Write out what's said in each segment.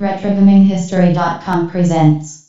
RetroGamingHistory.com presents.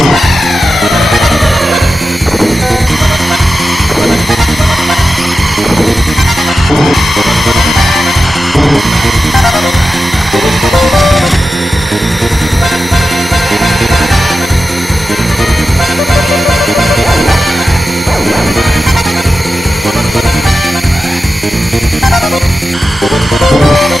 Oh.